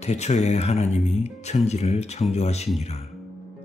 태초에 하나님이 천지를 창조하시니라.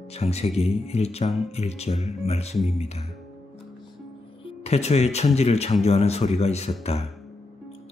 창세기 1장 1절 말씀입니다. 태초에 천지를 창조하는 소리가 있었다.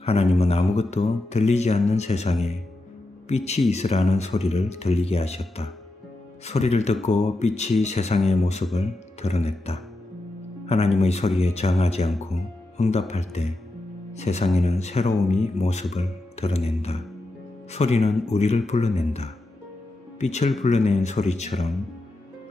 하나님은 아무것도 들리지 않는 세상에 빛이 있으라는 소리를 들리게 하셨다. 소리를 듣고 빛이 세상의 모습을 드러냈다. 하나님의 소리에 정하지 않고 응답할 때 세상에는 새로움이 모습을 드러낸다. 소리는 우리를 불러낸다. 빛을 불러낸 소리처럼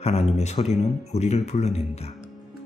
하나님의 소리는 우리를 불러낸다.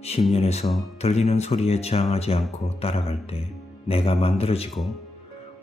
신년에서 들리는 소리에 저항하지 않고 따라갈 때 내가 만들어지고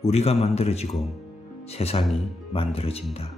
우리가 만들어지고 세상이 만들어진다.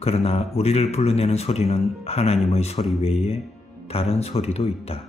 그러나 우리를 불러내는 소리는 하나님의 소리 외에 다른 소리도 있다.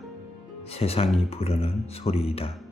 세상이 부르는 소리이다.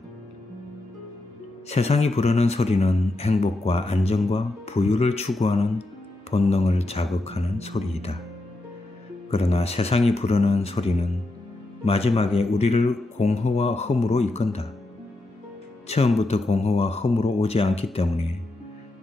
세상이 부르는 소리는 행복과 안정과 부유를 추구하는 본능을 자극하는 소리이다. 그러나 세상이 부르는 소리는 마지막에 우리를 공허와 험으로 이끈다. 처음부터 공허와 험으로 오지 않기 때문에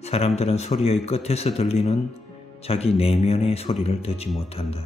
사람들은 소리의 끝에서 들리는 자기 내면의 소리를 듣지 못한다.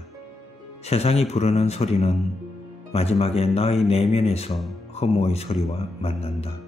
세상이 부르는 소리는 마지막에 나의 내면에서 허무의 소리와 만난다.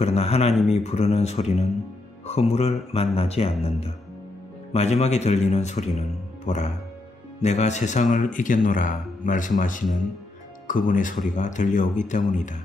그러나 하나님이 부르는 소리는 허물을 만나지 않는다. 마지막에 들리는 소리는 보라, 내가 세상을 이겼노라 말씀하시는 그분의 소리가 들려오기 때문이다.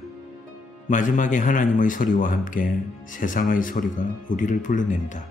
마지막에 하나님의 소리와 함께 세상의 소리가 우리를 불러낸다.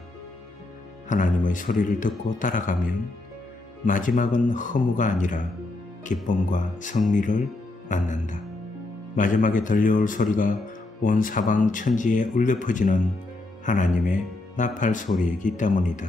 하나님의 소리를 듣고 따라가면 마지막은 허무가 아니라 기쁨과 성리를 만난다. 마지막에 들려올 소리가 온 사방 천지에 울려 퍼지는 하나님의 나팔 소리이기 때문이다.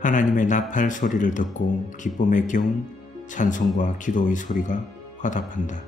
하나님의 나팔 소리를 듣고 기쁨의 경우 찬송과 기도의 소리가 화답한다.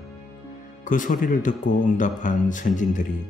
그 소리를 듣고 응답한 선진들이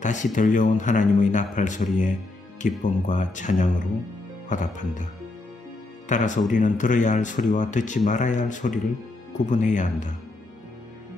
다시 들려온 하나님의 나팔 소리에 기쁨과 찬양으로 화답한다. 따라서 우리는 들어야 할 소리와 듣지 말아야 할 소리를 구분해야 한다.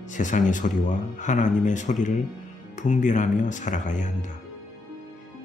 세상의 소리와 하나님의 소리를 분별하며 살아가야 한다.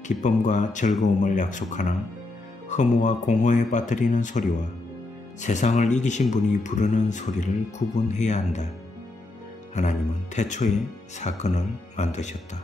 기쁨과 즐거움을 약속하나 허무와 공허에 빠뜨리는 소리와 세상을 이기신 분이 부르는 소리를 구분해야 한다. 하나님은 태초에 사건을 만드셨다.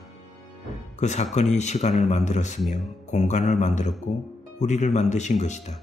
그 사건이 시간을 만들었으며 공간을 만들었고 우리를 만드신 것이다.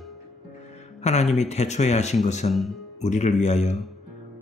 하나님이 태초에 하신 것은 우리를 위하여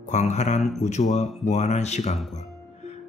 광활한 우주와 무한한 시간과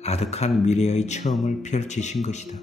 아득한 미래의 처음을 펼치신 것이다.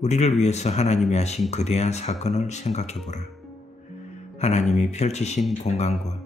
우리를 위해서 하나님이 하신 거대한 사건을 생각해 보라. 하나님이 펼치신 공간과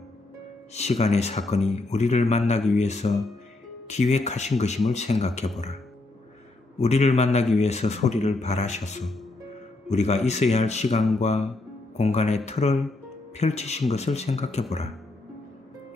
시간의 사건이 우리를 만나기 위해서 기획하신 것임을 생각해 보라. 우리를 만나기 위해서 소리를 발하셔서 우리가 있어야 할 시간과 공간의 틀을 펼치신 것을 생각해 보라.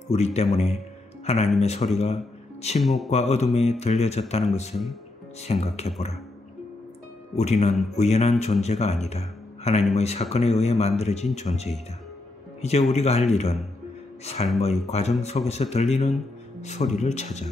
우리 때문에 하나님의 소리가 침묵과 어둠에 들려졌다는 것을 생각해 보라. 우리는 우연한 존재가 아니라 하나님의 사건에 의해 만들어진 존재이다. 이제 우리가 할 일은 삶의 과정 속에서 들리는 소리를 찾아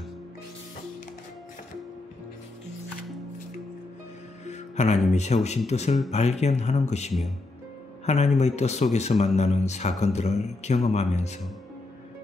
하나님이 세우신 뜻을 발견하는 것이며 하나님의 뜻 속에서 만나는 사건들을 경험하면서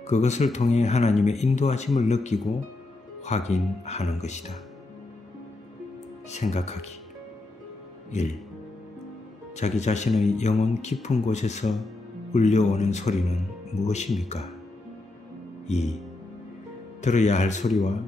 그것을 통해 하나님의 인도하심을 느끼고 확인하는 것이다. 생각하기 1. 자기 자신의 영혼 깊은 곳에서 울려오는 소리는 무엇입니까? 2. 들어야 할 소리와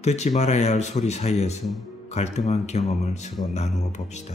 듣지 말아야 할 소리 사이에서 갈등한 경험을 서로 나누어 봅시다.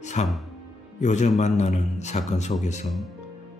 3. 요즘 만나는 사건 속에서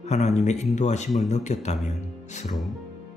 하나님의 인도하심을 느꼈다면 서로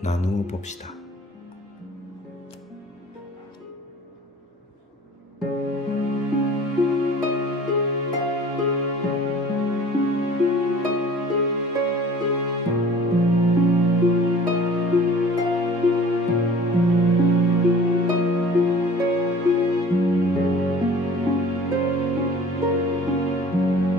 나누어 봅시다.